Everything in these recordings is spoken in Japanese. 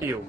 いいよ。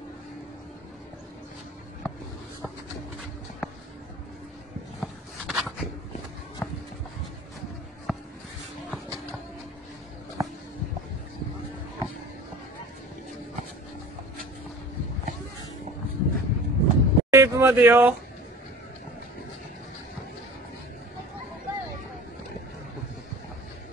テープまでよ。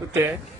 打って。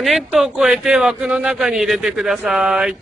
ネットを越えて枠の中に入れてください。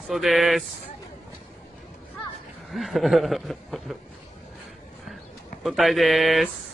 そうです。答えです。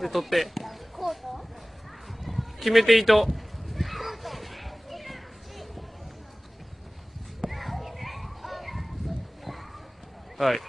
で、取って。決めて糸。はい。